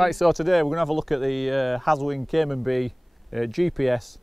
Right, so today we're going to have a look at the uh, Haswing Cayman B uh, GPS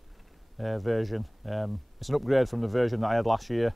uh, version. Um, it's an upgrade from the version that I had last year,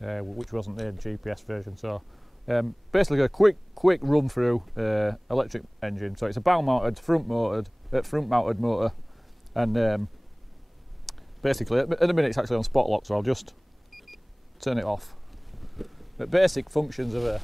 uh, which wasn't the GPS version. So um, basically a quick quick run through uh, electric engine. So it's a bow mounted, front mounted, uh, front mounted motor, and um, basically at the minute it's actually on spot lock, so I'll just turn it off. The basic functions of a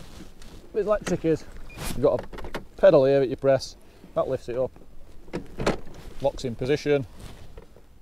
electric is you've got a pedal here that you press, that lifts it up, locks in position,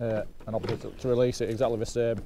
uh, and obviously to, release it exactly the same.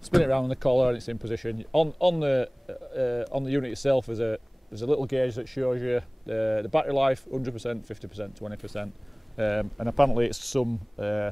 Spin it around the collar and it's in position. On on the uh, on the unit itself there's a there's a little gauge that shows you uh, the battery life 100%, 50%, 20%, um, and apparently it's some uh,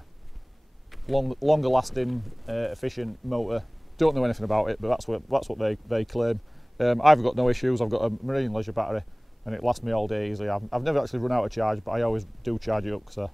long, longer lasting, uh, efficient motor. Don't know anything about it, but that's what that's what they they claim. Um, I've got no issues. I've got a marine leisure battery and it lasts me all day easily. I've, I've never actually run out of charge, but I always do charge it up because I,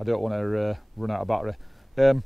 I, don't want to uh, run out of battery. Um,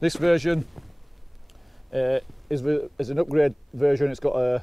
this version uh, is, is an upgrade version. It's got a,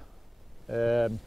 um,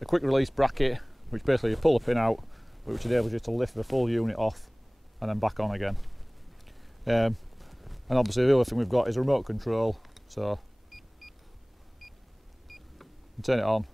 a quick release bracket, which basically you pull a pin out, which enables you to lift the full unit off and then back on again. Um, and obviously the other thing we've got is a remote control, so turn it on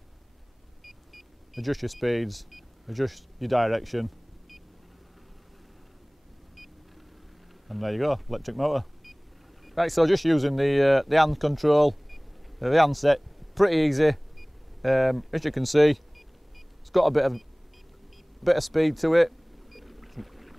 adjust your speeds, adjust your direction, and there you go, electric motor. Right, so just using the uh, the hand control, uh, the handset, pretty easy. Um, as you can see, it's got a bit of bit of speed to it.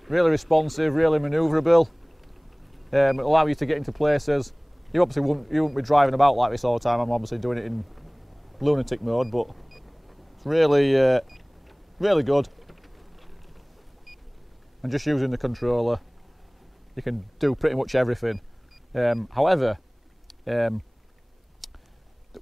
Really responsive, really manoeuvrable. Um, it'll allow you to get into places. You obviously wouldn't you wouldn't be driving about like this all the time. I'm obviously doing it in lunatic mode, but really, uh, really good. And just using the controller, you can do pretty much everything. Um, however, um,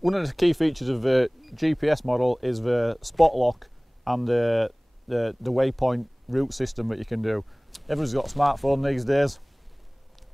one of the key features of the GPS model is the spot lock and the, the, the waypoint route system that you can do. Everyone's got a smartphone these days.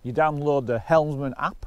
You download the Helmsman app,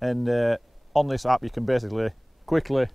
and uh, on this app you can basically quickly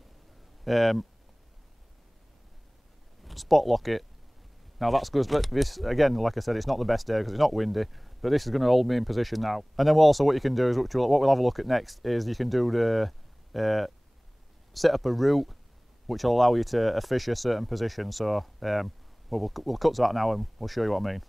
um, spot lock it. Now that's good. But this again, like I said, it's not the best day because it's not windy, but this is going to hold me in position now. And then also what you can do is, we'll, what we'll have a look at next, is you can do the uh, set up a route, which will allow you to fish a certain position. So um, we'll, cut to that now and we'll show you what I mean.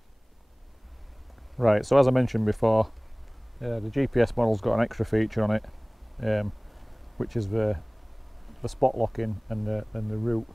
Right, so as I mentioned before, uh, the GPS model's got an extra feature on it, um, which is the the spot locking and the and the route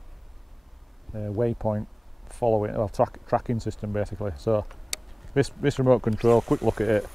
waypoint following or track, tracking system basically. So this this remote control, quick look at it,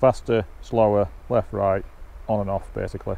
faster, slower, left, right, on and off basically,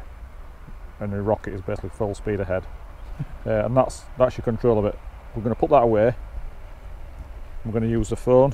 and the rocket is basically full speed ahead, uh, and that's that's your control of it. We're going to put that away. We're going to use the phone.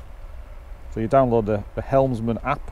So you download the, the Helmsman app,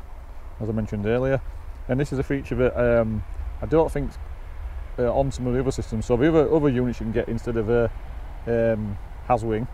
as I mentioned earlier, and this is a feature that um, I don't think uh, on some of the other systems. So the other other units you can get instead of a um, Haswing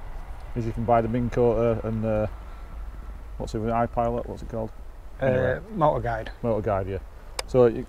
is you can buy the Kota and the what's it with the iPilot? What's it called? Uh, anyway. Motor Guide. Motor Guide, yeah. So you,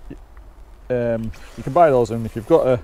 um, you can buy those, and if you've got a,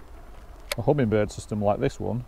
a Humminbird system like this one,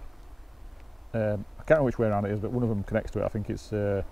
um, I can't remember which way around it is, but one of them connects to it. I think it's uh,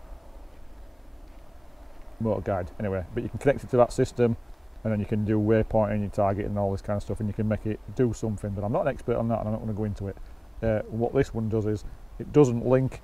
Motor Guide. Anyway, but you can connect it to that system, and then you can do waypointing, your target, and all this kind of stuff, and you can make it do something. But I'm not an expert on that, and I'm not going to go into it. Uh, what this one does is it doesn't link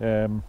um,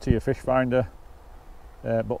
to your fish finder, uh, but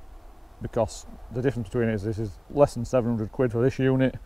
because the difference between it is this is less than 700 quid for this unit,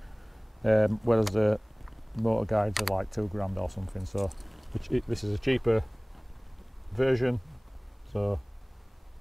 um, whereas the motor guides are like two grand or something. So it, this is a cheaper version, so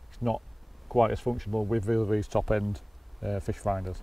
it's not quite as functional with these top end uh, fish finders.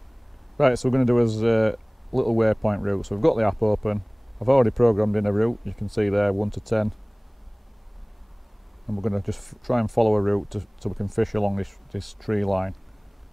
Right, so we're going to do as a little waypoint route. So we've got the app open, I've already programmed in a route, you can see there 1 to 10 and we're going to just try and follow a route to, so we can fish along this, this tree line.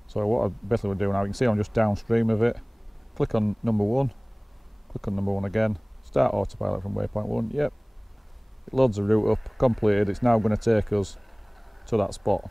So what I basically would do now, you can see I'm just downstream of it, click on number 1, click on number 1 again, start autopilot from waypoint 1, yep, it loads the route up, completed, it's now going to take us to that spot.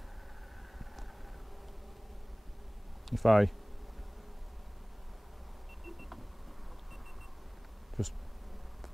If I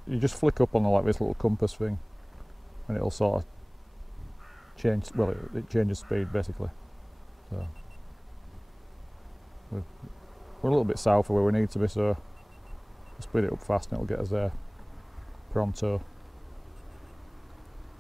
you just flick up on the, like this little compass thing and it'll sort of change. Well, it, it changes speed basically. So we're, we're a little bit south of where we need to be, so speed it up fast, and it'll get us there pronto.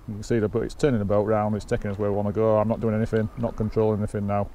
You can see the but it's turning the boat round. It's taking us where we want to go. I'm not doing anything, not controlling anything now.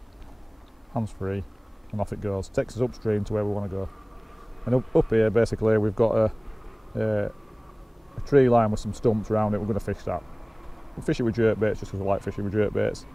Hands free, and off it goes. Takes us upstream to where we want to go. And up, up here, basically, we've got a, a, a tree line with some stumps around it. We're going to fish that. We'll fish it with jerk baits just because we like fishing with jerk baits.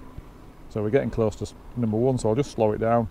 So we're getting close to number one, so I'll just slow it down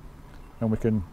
and we can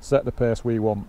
set the pace we want.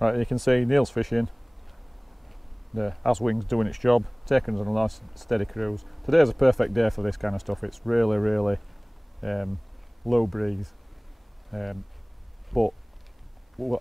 Right, you can see Neil's fishing. The Haswing's doing its job, taking us on a nice steady cruise. Today's a perfect day for this kind of stuff. It's really, really um, low breeze. Um, but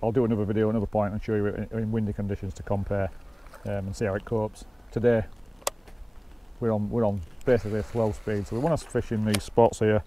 I'll do another video, another point, and show you in, in windy conditions to compare um, and see how it copes. Today we're on we're on basically a slow speed, so we want to fish in these spots here.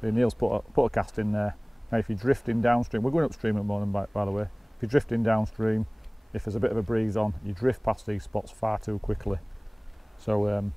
The Neil's put a, put a cast in there. Now, if you're drifting downstream, we're going upstream at the moment, by, by the way. If you're drifting downstream, if there's a bit of a breeze on, you drift past these spots far too quickly. So um,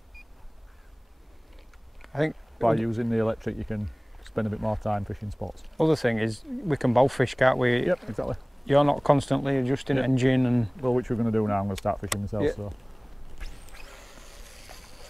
I think by using the electric, you can spend a bit more time fishing spots. other thing is we can both fish, can't we? Yep, exactly. You're not constantly adjusting Yeah. engine and Well, which we're going to do now. I'm going to start fishing myself. Yeah. So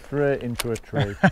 straight into a tree.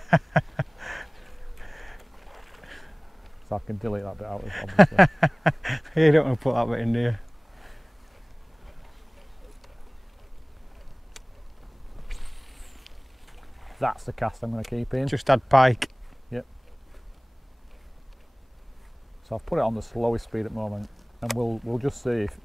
so I can delete that bit out, obviously. you don't want to put that bit in there. That's the cast I'm going to keep in. Just add pike. So I've put it on the slowest speed at the moment, and we'll we'll just see if,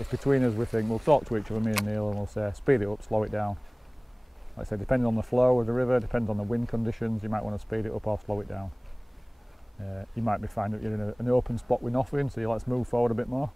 if between us we think we'll talk to each other, me and Neil, and we'll say speed it up, slow it down. Like I say, depending on the flow of the river, depends on the wind conditions, you might want to speed it up or slow it down. Uh, you might be finding that you're in a, an open spot with nothing, so you let's move forward a bit more.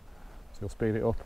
So you'll speed it up.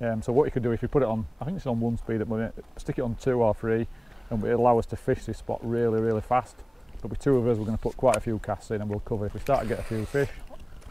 Um, so what you could do if you put it on, I think it's on one speed at the moment, stick it on two or three, and it'll allow us to fish this spot really, really fast. But with two of us, we're going to put quite a few casts in, and we'll cover. If we start to get a few fish,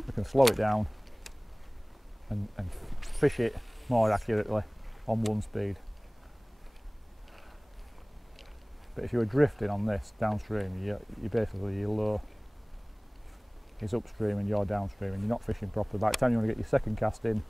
we can slow it down and, and fish it more accurately on one speed. But if you were drifting on this downstream, you, you basically you're low. He's upstream and you're downstream, and you're not fishing properly. By the time you want to get your second cast in,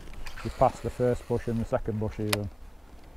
you've passed the first bush and the second bush even,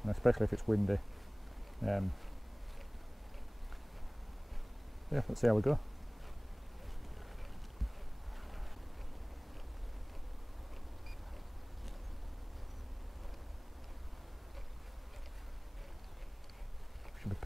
and especially if it's windy. Um, yeah, let's see how we go.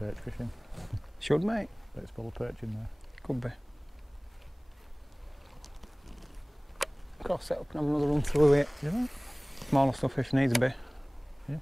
Perch fishing. Should, mate. But it's full of perch in there. Could be. Got to set up and have another run through it. Know? Smaller stuff if needs be. Yeah.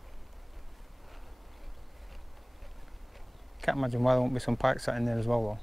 Can't imagine why there won't be some pike sat in there as well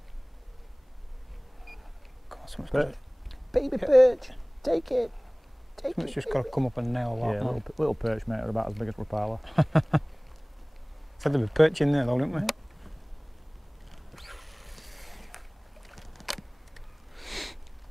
though. God, something's But got, Baby Yeah. perch, take it. Take something's it. It's just got to come up and nail that. yeah, little, little perch mate are about as big as Rapala. Said there'd be perch in there though, didn't we?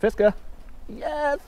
Fisker! Yes,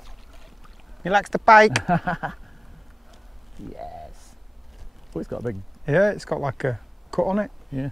He likes the bike. yes. Oh, it's got a big, yeah, it's got like a cut on it. yeah,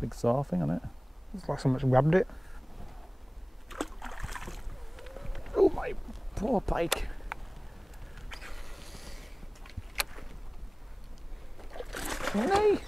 big saw thing on it. It's like someone's grabbed it. Oh my poor pike. Nay.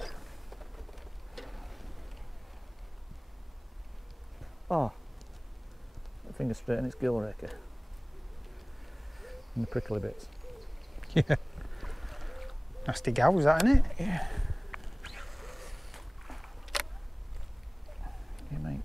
Oh, finger straight in its gill raker. And the prickly bits. Yeah. Nasty gals, that isn't it? Yeah, mate.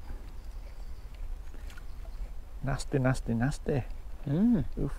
Nasty, nasty, nasty. Mm. Oof.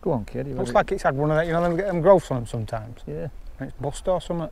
Go on, kid. Looks like it's had one of that, you know, them get them growths on them sometimes. Yeah. It's bust or something.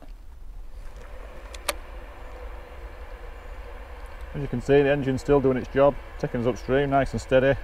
As you can see, the engine's still doing its job, taking us upstream nice and steady,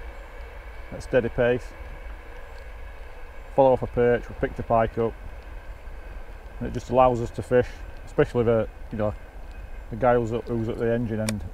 at a steady pace. Follow off a perch, we picked a pike up, and it just allows us to fish, especially the you know the guy who's, at- who's at the engine end.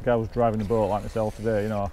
the guy was driving the boat like myself today, you know,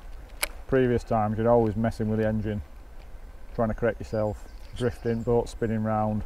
previous times you're always messing with the engine, trying to correct yourself, drifting, boat spinning round,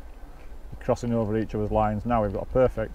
crossing over each other's lines. Now we've got a perfect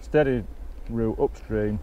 steady route upstream.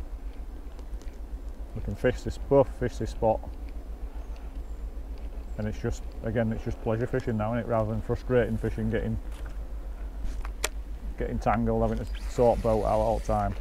We can fish this both fish this spot. And it's just again it's just pleasure fishing now, is it? Rather than frustrating fishing, getting getting tangled, having to sort boat out all the time.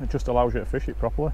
It just allows you to fish it properly.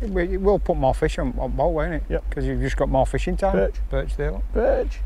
It, will- put more fish on, on boat, won't it? Yep. Because you've just got more fishing time. Perch. Perch there. look. Perch.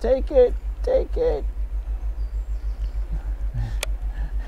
Take it. Take it.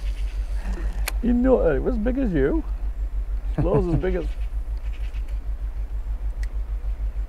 You know it was as big as you. Loads as big as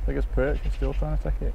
big as perch. You're still trying to take it.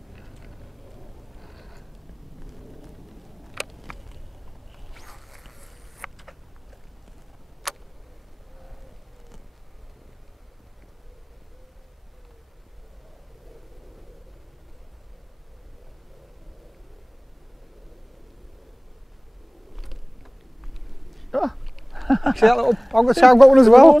See that little? I've got, see, I've got one as well.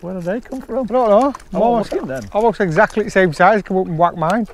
Where did they come from? I don't know. I'm almost, look at them. almost exactly the same size. Come up and whack mine.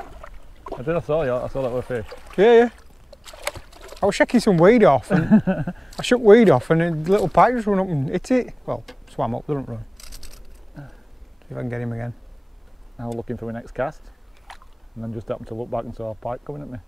I did. I saw you. I saw that were fish. Yeah, yeah. I was shaking some weed off and I shook weed off and a little pike just run up and hit it. Well, swam up, didn't run. See if I can get him again. Now looking for my next cast, and then just happened to look back and saw a pike coming at me.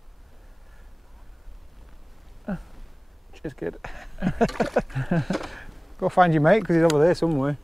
Cheers, kid. Go find your mate because he's over there somewhere.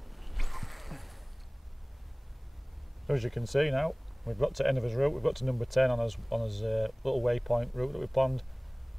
As you can see now, we've got to end of his route. We've got to number 10 on his on his uh, little waypoint route that we planned,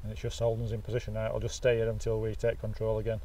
and it's just holding us in position now. I'll just stay here until we take control again.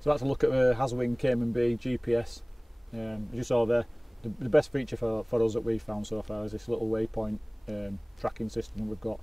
So that's a look at the Haswing B GPS. Um, as you saw there, the, the best feature for, for us that we've found so far is this little waypoint um, tracking system we've got.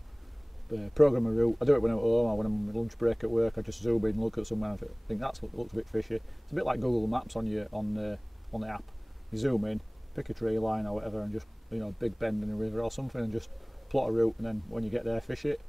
Uh, program a route. I do it when I'm at home or when I'm on my lunch break at work. I just zoom in and look at somewhere. and I think that's looks a bit fishy. It's a bit like Google Maps on your on the on the app. You zoom in, pick a tree line or whatever, and just you know big bend in a river or something, and just plot a route. And then when you get there, fish it.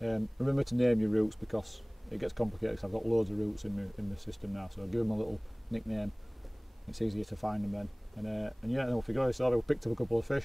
Um, remember to name your routes because it gets complicated. Cause I've got loads of routes in the in the system now, so I give them a little nickname. It's easier to find them then. And uh, and yeah, then we go. So we picked up a couple of fish,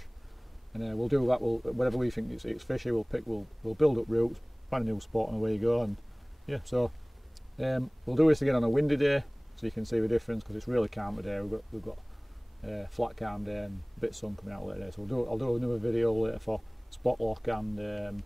and uh, we'll do that. We'll whatever we think it's, it's fishy, we'll pick. We'll we'll build up routes, find a new spot, and away you go. And yeah, so um, we'll do this again on a windy day, so you can see the difference because it's really calm today. We've got we've got uh, flat calm day and a bit of sun coming out later. Today. So we'll do I'll do another video later for spot lock and um,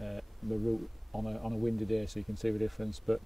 uh, the route on a on a windy day, so you can see the difference. But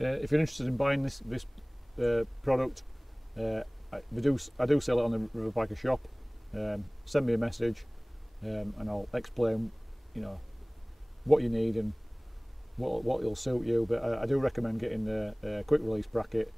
uh, if you're interested in buying this this uh, product, uh, I, do I do sell it on the Riverpiker shop. Um, send me a message, um, and I'll explain, you know, what you need and what what will suit you. But I, I do recommend getting the uh, quick release bracket.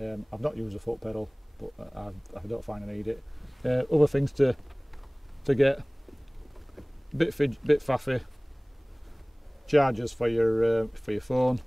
Um, I've not used a foot pedal, but I, I don't find I need it. Uh, other things to to get bit fidg- bit faffy chargers for your uh, for your phone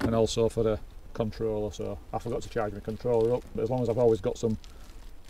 and also for the controller so I forgot to charge my controller up but as long as I've always got some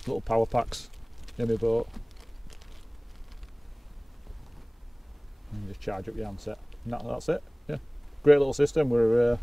little power packs in my boat. And just charge up your handset. And that, that's it yeah. Great little system. We're uh,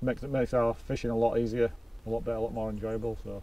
makes it makes our fishing a lot easier a lot better a lot more enjoyable so.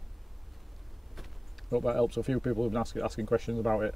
Hope that helps a few people who've been asking, asking questions about it